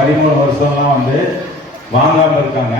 பதிமூணு வருஷம்லாம் வந்து வாங்காமல் இருக்காங்க.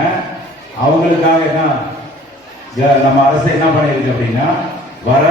அவங்களுக்காக என்ன நம்ம அரசு என்ன பண்ணியிருக்கு அப்படின்னா வர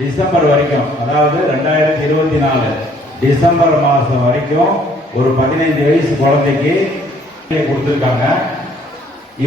டிசம்பர் வரைக்கும் அதாவது ரெண்டாயிரத்தி இருபத்தி நாலு டிசம்பர் மாதம் வரைக்கும் ஒரு பதினைந்து வயசு குழந்தைக்கு கொடுத்துருக்காங்க.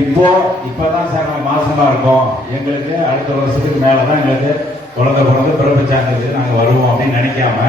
இப்போ இப்பதான் சார் நாங்கள் மாசமாக இருக்கோம். எங்களுக்கு அடுத்த வருஷத்துக்கு மேலே தான் எங்களுக்கு குழந்தை பிறந்து பிறப்பு சான்றிதழ் நாங்கள் வருவோம் அப்படின்னு நினைக்காம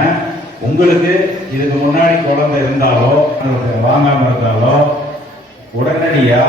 உங்களுக்கு இதுக்கு முன்னாடி குழந்தை இருந்தாலோ வாங்காம இருந்தாலோ உடனடியா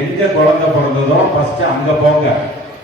எங்க குழந்தை பிறந்ததோ ஃபர்ஸ்ட் அங்க போங்க.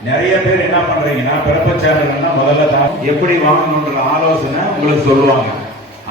நிறைய பேர் என்ன பண்றீங்கன்னா பிறப்பு சான்றிதழ்னா முதல்ல தான் எப்படி வாங்கணுன்ற ஆலோசனை உங்களுக்கு சொல்லுவாங்க.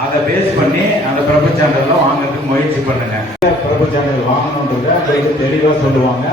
அதை பேஸ் பண்ணி அந்த பிறப்பு சான்றிதழை வாங்குறதுக்கு முயற்சி பண்ணுங்க. பிறப்பு சான்றிதழ் வாங்கணுன்றத உங்களுக்கு தெளிவா சொல்லுவாங்க.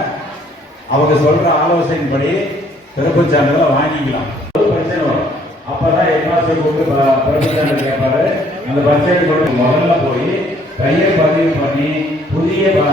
அவங்க சொல்ற ஆலோசனைப்படி பிறப்பு சான்றிதழை வாங்கிக்கலாம். அப்பதான் ஹெட்மாஸ்டர் கூப்பிட்டு ப- கேட்பாரு. அந்த பஞ்சாயத்து கொண்டு முதல்ல போய் கையை பதிவு பண்ணி புதிய ப-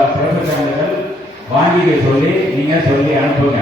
வாங்கிக்க சொல்லி நீங்க சொல்லி அனுப்புங்க.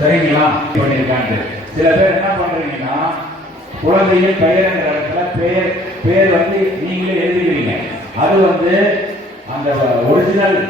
சரிங்களா? பண்ணியிருக்காங்க சில பேர் என்ன பண்றீங்கன்னா குழந்தைகள் பெயருங்கிற இடத்துல பேர் பேர் வந்து நீங்களே எழுதிக்கிறீங்க. அது வந்து அந்த ஒரிஜினல்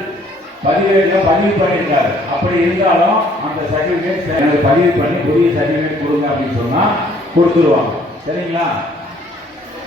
பதிவேட்டில் பதிவு பண்ணியிருக்காரு அப்படி இருந்தாலும் அந்த சர்டிஃபிகேட் எனக்கு பதிவு பண்ணி புதிய சர்டிஃபிகேட் கொடுங்க அப்படின்னு சொன்னால் கொடுத்துருவாங்க. சரிங்களா?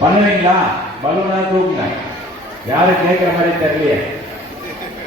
பண்ணுவீங்களா? பலூனா தூக்குங்க. யாரும் கேட்குற மாதிரி தெரியலையே.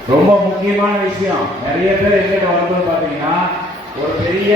ரொம்ப முக்கியமான விஷயம். நிறைய பேர் எங்கிட்ட வரும்போது பார்த்தீங்கன்னா ஒரு பெரிய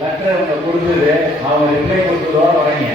லெட்டர் அவங்க கொடுத்தது. அவங்க ரிப்ளை கொடுத்ததோட வரீங்க.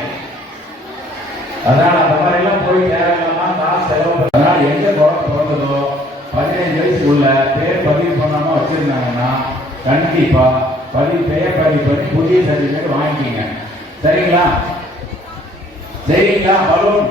அதனால அந்த மாதிரி எல்லாம் போய் தேவையில்லாம காசு செலவு பண்ண- அதனால எங்க குழந்தை பிறந்ததோ பதினைஞ்சு வயசுக்குள்ள பேர் பதிவு பண்ணாம வச்சிருந்தாங்கன்னா கண்டிப்பா பதிவு பெயர் பதிவு பண்ணி புதிய சர்டிஃபிகேட் வாங்கிக்கிங்க. சரிங்களா? சரிங்களா பலூன்?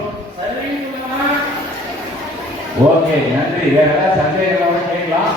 ஓகே நன்றி. வேற ஏதாவது சந்தேகம் கேட்கலாம்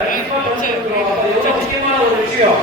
ரொம்ப முக்கியமான ஒரு விஷயம்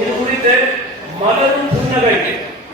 இது குறித்து மலரும் புன்னகை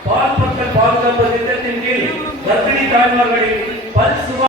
பால் மக்கள் பாதுகாப்பு திட்டத்தின் கீழ் கர்ப்பிணி தாய்மார்களின் பல் சுகா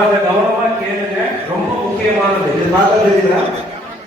அதை கவனமா கேளுங்க. ரொம்ப முக்கியமானது. இது பார்த்தா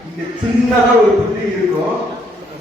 இங்க சின்னதா ஒரு புள்ளி இருக்கும்.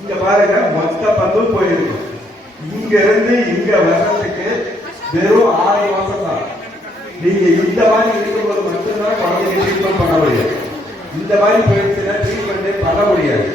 இங்க பாருங்க மொத்த பந்தும் போயிருக்கும். இங்க இருந்து இங்க வர்றதுக்கு வெறும் ஆறு மாசம் தான். நீங்க இந்த மாதிரி இருக்கும்போது மட்டும்தான் குழந்தைங்க ட்ரீட்மெண்ட் பண்ண முடியாது இந்த மாதிரி போயிடுச்சுன்னா ட்ரீட்மெண்ட்டே பண்ண முடியாது.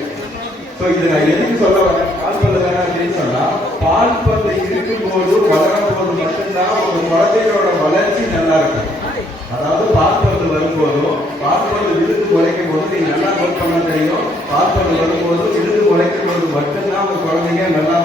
ஸோ இதை நான் எதுக்கு சொல்ல வரேன்? பால் பல்லு தானே அப்படின்னு சொன்னா பால் பல்லு இருக்கும்போது வளரும் போது மட்டும்தான் ஒரு குழந்தையோட வளர்ச்சி நல்லா இருக்கும். அதாவது பால் பல்லு வரும்போதும் பால் பல்லு விழுந்து முளைக்கும் போது நீங்க நல்லா ஒர்க் பண்ண தெரியும். பால் பல்லு வரும்போது விழுந்து முளைக்கும் போது மட்டும்தான் உங்க குழந்தைங்க நல்லா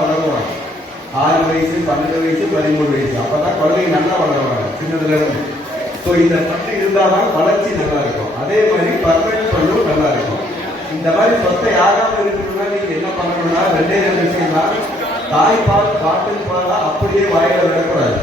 ஆறு வயசு பன்னெண்டு வயசு பதிமூணு வயசு. அப்போதான் குழந்தைங்க நல்லா வளருவாங்க சின்னதுலேருந்து ஸோ இந்த பத்து இருந்தால் தான் வளர்ச்சி நல்லா இருக்கும். அதே மாதிரி பர்மனன்ட் பண்ணும் நல்லா இருக்கும். இந்த மாதிரி சொத்தை யாராவது இருக்கணும்னா நீங்கள் என்ன பண்ணணும்னா ரெண்டே ரெண்டு விஷயம் தான் தாய்ப்பால் பாட்டில் பாலா அப்படியே வாயில விடக்கூடாது.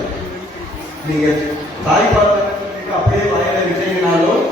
நீங்கள் தாய்ப்பால் அப்படியே வாயில விட்டீங்கனாலும்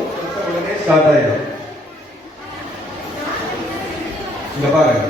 உடனே ஸ்டார்ட் ஆயிடும். இந்த பாருங்க.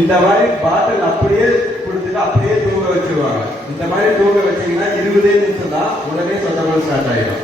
இந்த மாதிரி பாட்டில் அப்படியே கொடுத்துட்டு அப்படியே தூங்க வச்சிருவாங்க. இந்த மாதிரி தூங்க வச்சீங்கன்னா இருபதே நிமிஷம் தான் உடனே சொந்தமாக ஸ்டார்ட் ஆகிடும்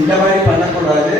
இந்த மாதிரி பண்ணக்கூடாது.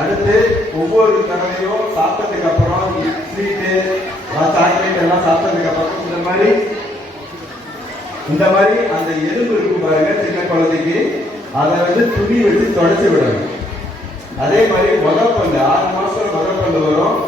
அடுத்து ஒவ்வொரு தடவையும் சாப்பிட்டதுக்கு அப்புறம் ஸ்வீட்டு சாக்லேட் எல்லாம் சாப்பிட்டதுக்கு அப்புறம் இந்த மாதிரி இந்த மாதிரி அந்த எலும்பு இருக்கும் பாருங்க சின்ன குழந்தைக்கு. அதை வந்து துணி வச்சு தொடச்சி விடணும். அதே மாதிரி முதப்பல்லு ஆறு மாசம் முதப்பல்லு வரும்.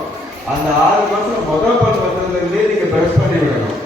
அந்த ஆறு மாசம் முதல் வந்ததுல இருந்தே நீங்க பிரஷ் பண்ணி விடணும்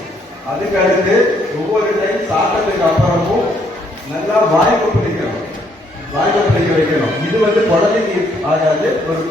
அதுக்கு அடுத்து ஒவ்வொரு டைம் சாப்பிட்டதுக்கு அப்புறமும் நல்லா வாய்ப்பு பிடிக்கணும். வாய்ப்பு பிடிக்க வைக்கணும். இது வந்து குழந்தைக்கு ஆகாது ஒரு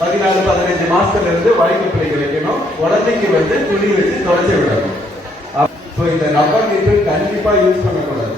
பதினாலு பதினஞ்சு மாசத்துல இருந்து வாய்ப்பு பிடிக்க வைக்கணும். குழந்தைக்கு வந்து துணி வச்சு தொலைச்சி விடணும். ஸோ இந்த ரப்பர் நீப்பிள் கண்டிப்பா யூஸ் பண்ணக்கூடாது.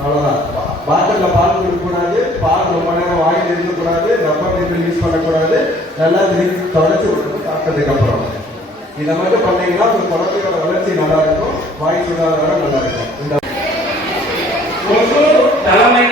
அவ்வளோதான் பாட்டில்ல பால் கொடுக்கக்கூடாது பால் ரொம்ப நேரம் வாயில் இருக்கக்கூடாது ரப்பர் நீப்பிள் யூஸ் பண்ணக்கூடாது. நல்லா தொலைச்சி விடணும். சாப்பிட்டதுக்கு அப்புறம் இதை மட்டும் பண்ணீங்கன்னா உங்க குழந்தையோட வளர்ச்சி நல்லா இருக்கும் வாய் சுகாதாரம் நல்லா இருக்கும் இந்த தலைமை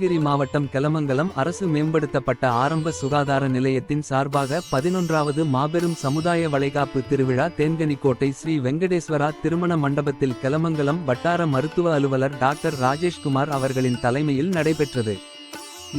நீலகிரி மாவட்டம் கெலமங்கலம் அரசு மேம்படுத்தப்பட்ட ஆரம்ப சுகாதார நிலையத்தின் சார்பாக பதினொன்றாவது மாபெரும் சமுதாய வளைகாப்பு திருவிழா தேன்கனிக்கோட்டை ஸ்ரீ வெங்கடேஸ்வரா திருமண மண்டபத்தில் கெலமங்கலம் வட்டார மருத்துவ அலுவலர் டாக்டர் ராஜேஷ்குமார் அவர்களின் தலைமையில் நடைபெற்றது.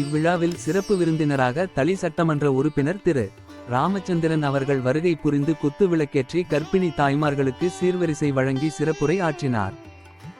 இவ்விழாவில் சிறப்பு விருந்தினராக தளி சட்டமன்ற உறுப்பினர் திரு. ராமச்சந்திரன் அவர்கள் வருகை புரிந்து குத்து விளக்கேற்றி கர்ப்பிணி தாய்மார்களுக்கு சீர்வரிசை வழங்கி சிறப்புரை ஆற்றினார்.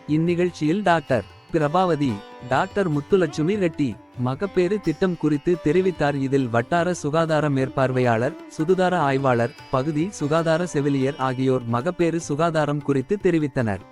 இந்நிகழ்ச்சியில் டாக்டர் பிரபாவதி டாக்டர் முத்துலட்சுமி ரெட்டி மகப்பேறு திட்டம் குறித்து தெரிவித்தார். இதில் வட்டார சுகாதார மேற்பார்வையாளர் சுதுதார ஆய்வாளர் பகுதி சுகாதார செவிலியர் ஆகியோர் மகப்பேறு சுகாதாரம் குறித்து தெரிவித்தனர்.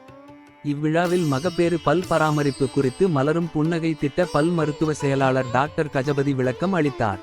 இவ்விழாவில் மகப்பேறு பல் பராமரிப்பு குறித்து மலரும் புன்னகை திட்ட பல் மருத்துவ செயலாளர் டாக்டர் கஜபதி விளக்கம் அளித்தார்.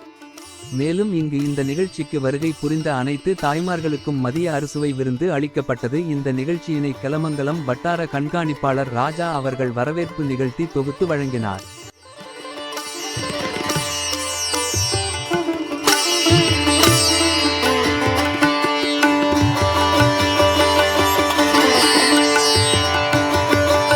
மேலும் இங்கு இந்த நிகழ்ச்சிக்கு வருகை புரிந்த அனைத்து தாய்மார்களுக்கும் மதிய அறுசுவை விருந்து அளிக்கப்பட்டது. இந்த நிகழ்ச்சியினை கிளமங்கலம் வட்டார கண்காணிப்பாளர் ராஜா அவர்கள் வரவேற்பு நிகழ்த்தி தொகுத்து வழங்கினார்.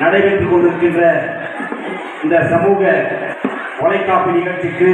நடைபெற்றுக் கொண்டிருக்கின்ற இந்த சமூக தொலைக்காப்பு நிகழ்ச்சிக்கு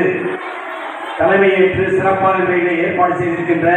தலைமையேற்று சிறப்பான முறையிலே ஏற்பாடு செய்திருக்கின்ற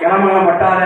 கிளமங்கலம் வட்டார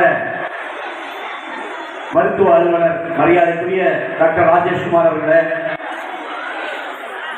மருத்துவ அலுவலர் மரியாதைக்குரிய டாக்டர் ராஜேஷ்குமார் அவர்களே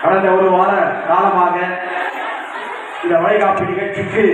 கடந்த ஒரு வார காலமாக இந்த வளைகாப்பு நிகழ்ச்சிக்கு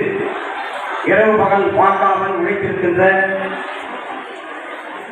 இரவு பகல் பார்க்காமல் உழைத்திருக்கின்ற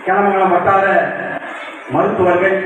கிளமங்கலம் வட்டார மருத்துவர்கள்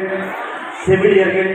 செவிலியர்கள்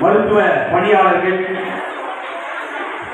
மருத்துவ பணியாளர்கள்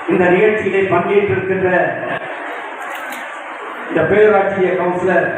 இந்த நிகழ்ச்சியிலே பங்கேற்றிருக்கின்ற இந்த பேரூராட்சிய கவுன்சிலர்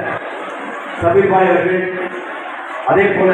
சபீர்பாய் அவர்கள் அதே போல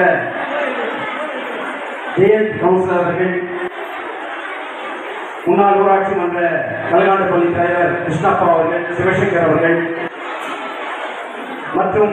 ஜெயந்த் கவுன்சிலர் அவர்கள் முன்னாள் ஊராட்சி மன்ற பள்ளி தலைவர் கிருஷ்ணப்பா அவர்கள் சிவசங்கர் அவர்கள் மற்றும்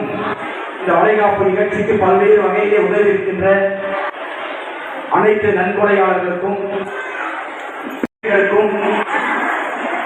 இந்த வளைகாப்பு நிகழ்ச்சிக்கு பல்வேறு வகையிலே உதவி இருக்கின்ற அனைத்து நன்கொடையாளர்களுக்கும்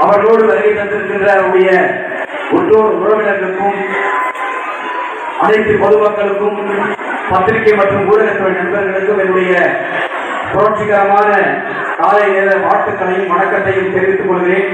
அவர்களோடு வருகை தந்திருக்கின்ற அவருடைய உற்றோர் உறவினர்களுக்கும் அனைத்து பொதுமக்களுக்கும் பத்திரிகை மற்றும் ஊடகத்துறை நண்பர்களுக்கும் என்னுடைய புரட்சிகரமான காலை நேர வாழ்த்துக்களையும் வணக்கத்தையும் தெரிவித்துக் கொள்கிறேன்.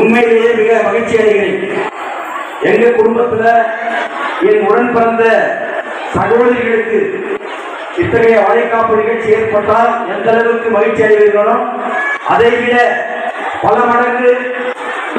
உண்மையிலேயே மிக மகிழ்ச்சி அடைகிறேன். எங்க குடும்பத்துல என் உடன் பிறந்த சகோதரிகளுக்கு இத்தகைய வளைகாப்பு நிகழ்ச்சி ஏற்பட்டால் எந்த அளவுக்கு மகிழ்ச்சி அடைவீர்களோ அதை விட பல மடங்கு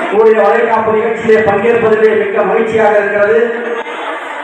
உங்களுடைய வளைகாப்பு நிகழ்ச்சியிலே பங்கேற்பதிலே மிக்க மகிழ்ச்சியாக இருக்கிறது.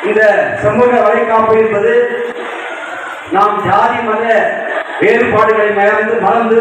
இந்த சமூக வளைகாப்பு என்பது நாம் ஜாதி மத வேறுபாடுகளை மறந்து மறந்து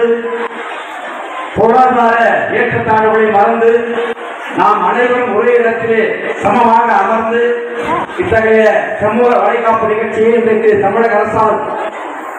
பொருளாதார ஏற்றத்தாழ்வுகளை மறந்து நாம் அனைவரும் ஒரே இடத்திலே சமமாக அமர்ந்து இத்தகைய சமூக வளைகாப்பு நிகழ்ச்சியை இன்றைக்கு தமிழக அரசால்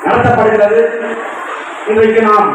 நடத்தப்படுகிறது. இன்றைக்கு நாம்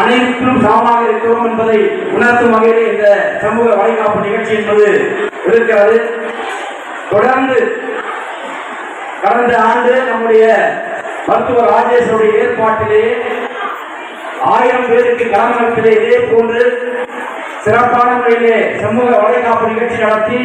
அனைத்திலும் சமமாக இருக்கிறோம் என்பதை உணர்த்தும் வகையில் இந்த சமூக வளைகாப்பு நிகழ்ச்சி என்பது இருக்கிறது. தொடர்ந்து கடந்த ஆண்டு நம்முடைய மருத்துவர் ராஜேஷனுடைய ஏற்பாட்டிலேயே ஆயிரம் பேருக்கு கலமரத்திலே இதே போன்று சிறப்பான முறையிலே சமூக வளைகாப்பு நிகழ்ச்சி நடத்தி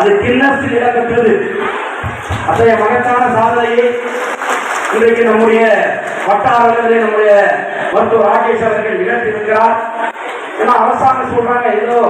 அது கின்னஸில் இடம்பெற்றது. அத்தகைய மகத்தான சாதனையை இன்றைக்கு நம்முடைய வட்டாரங்களிலே நம்முடைய மருத்துவர் ராகேஷ் அவர்கள் நிகழ்த்தியிருக்கிறார் ஏன்னா அரசாங்கம் சொல்றாங்க ஏதோ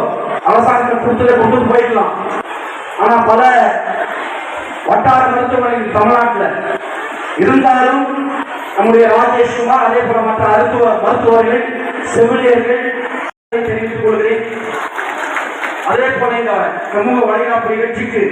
அரசாங்கத்தை கொடுத்ததை கொண்டு போயிடலாம். ஆனா பல வட்டார மருத்துவமனைகள் தமிழ்நாட்டில் இருந்தாலும் நம்முடைய ராஜேஷ்குமார் அதே போல மற்ற மருத்துவ மருத்துவர்கள் செவிலியர்கள் தெரிவித்துக் கொள்கிறேன். சமூக வளைகாப்பு நிகழ்ச்சிக்கு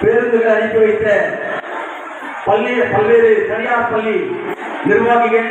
பேருந்துகள் அனுப்பி வைத்த பள்ளி பல்வேறு தனியார் பள்ளி நிர்வாகிகள்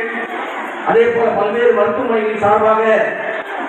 அதே போல பல்வேறு மருத்துவமனைகளின் சார்பாக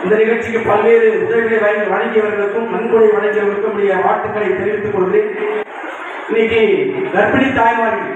இந்த நிகழ்ச்சிக்கு பல்வேறு உதவிகளை வழங்கி- வழங்கியவர்களுக்கும் நன்கொடை வழங்கியவர்களுக்கும் உடைய வாழ்த்துக்களை தெரிவித்துக் கொள்கிறேன். இன்னைக்கு கர்ப்பிணி தாய்மார்கள்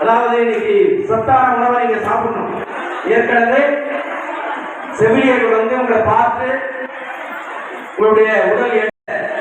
அதாவது இன்னைக்கு சத்தான உணவை நீங்க சாப்பிடணும். ஏற்கனவே செவிலியர்கள் வந்து உங்களை பார்த்து உங்களுடைய உடல்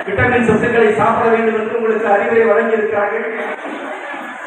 விட்டமின் சத்துக்களை சாப்பிட வேண்டும் என்று உங்களுக்கு அறிவுரை வழங்கி இருக்கிறார்கள்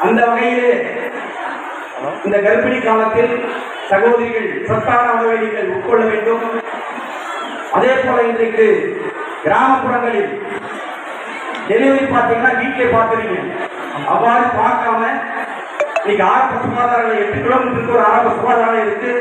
அந்த வகையிலே இந்த கர்ப்பிணி காலத்தில் சகோதரிகள் சத்தான உணவை நீங்கள் உட்கொள்ள வேண்டும். அதே போல இன்றைக்கு கிராமப்புறங்களில் டெலிவரி பார்த்தீங்கன்னா வீட்டிலே பார்த்துறீங்க அவ்வாறு பார்க்காம இன்னைக்கு ஆரம்ப சுகாதாரம் எட்டு கிலோமீட்டருக்கு ஒரு ஆரம்ப சுகாதாரம் இருக்கு.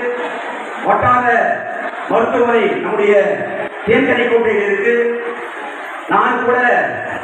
வட்டார மருத்துவமனை நம்முடைய தேர்தலை கோட்டையில் இருக்கு. நான் கூட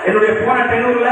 என்னுடைய போன டென்னூர்ல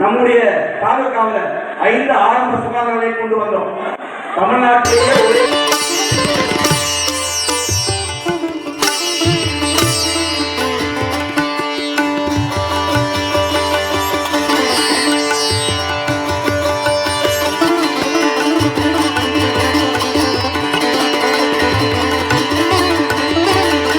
நம்முடைய தாலுகாவில் ஐந்து ஆரம்ப சுகாதார கொண்டு வந்தோம். தமிழ்நாட்டிலேயே ஒரே